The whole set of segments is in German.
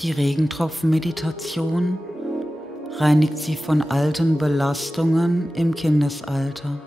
Die Regentropfenmeditation reinigt sie von alten Belastungen im Kindesalter.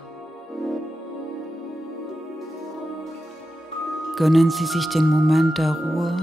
Gönnen Sie sich den Moment der Ruhe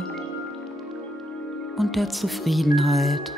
und der Zufriedenheit.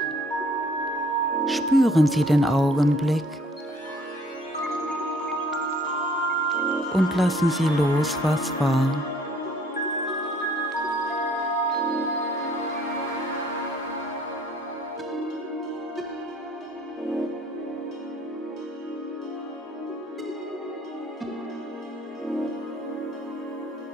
Spüren Sie den Augenblick und lassen Sie los, was war.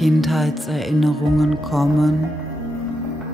Kindheitserinnerungen kommen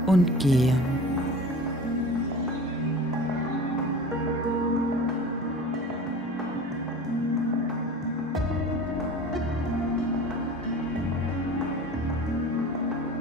und gehen.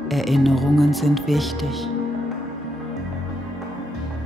Erinnerungen sind wichtig,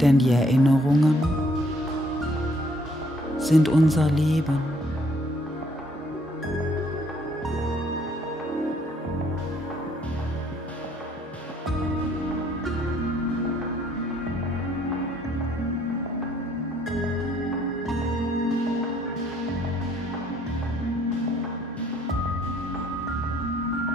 denn die Erinnerungen sind unser Leben.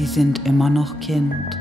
Sie sind immer noch Kind.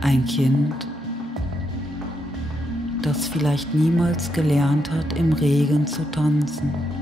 Ein Kind, das vielleicht niemals gelernt hat, im Regen zu tanzen.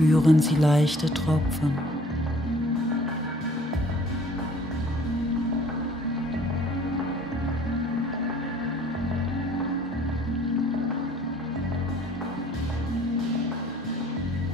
Spüren Sie leichte Tropfen.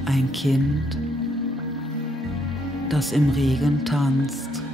Ein Kind, das im Regen tanzt.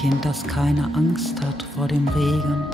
Kind, das keine Angst hat vor dem Regen.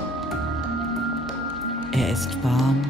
Er ist warm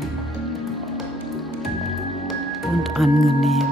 und angenehm.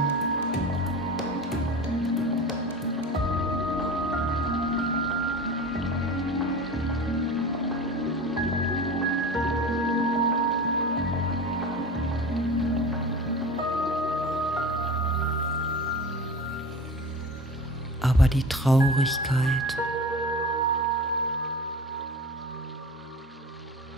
Aber die Traurigkeit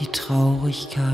die Traurigkeit.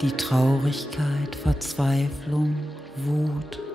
Die Traurigkeit, Verzweiflung, Wut.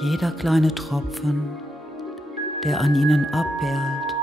Jeder kleine Tropfen, der an ihnen abperlt.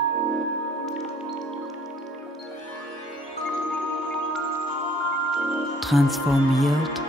transformiert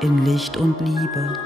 in Licht und Liebe.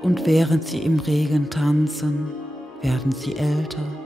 Und während sie im Regen tanzen, werden sie älter.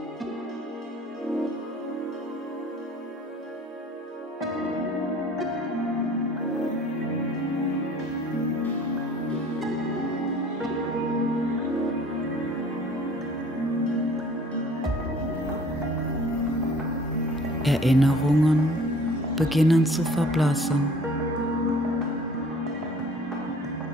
Erinnerungen beginnen zu verblassen.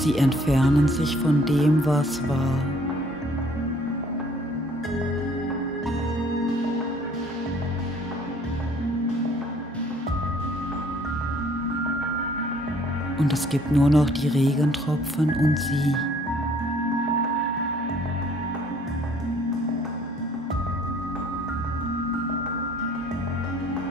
Sie entfernen sich von dem, was war. Und es gibt nur noch die Regentropfen und sie.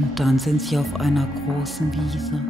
Und dann sind sie auf einer großen Wiese.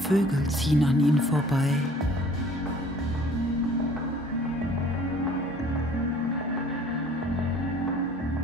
Vögel ziehen an ihnen vorbei.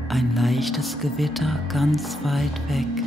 Ein leichtes Gewitter ganz weit weg.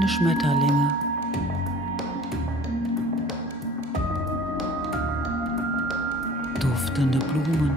Kleine Schmetterlinge. Duftende Blumen.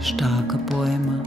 Starke Bäume.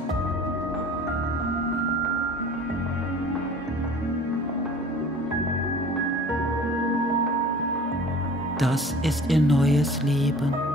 Das ist ihr neues Leben.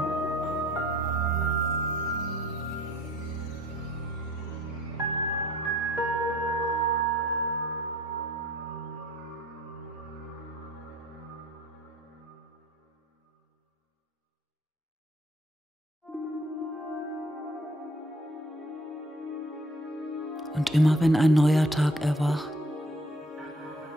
Und immer wenn ein neuer Tag erwacht,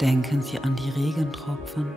denken Sie an die Regentropfen.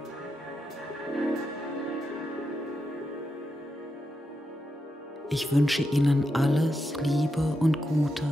Ich wünsche Ihnen alles Liebe und Gute.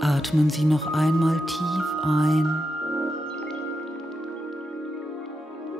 Atmen Sie noch einmal tief ein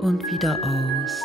und wieder aus.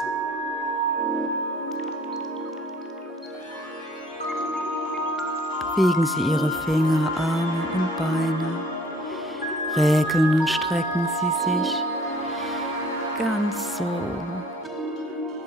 Bewegen Sie Ihre Finger, Arme und Beine. Räkeln und strecken Sie sich ganz so,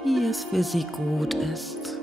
wie es für Sie gut ist.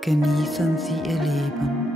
Genießen Sie Ihr Leben.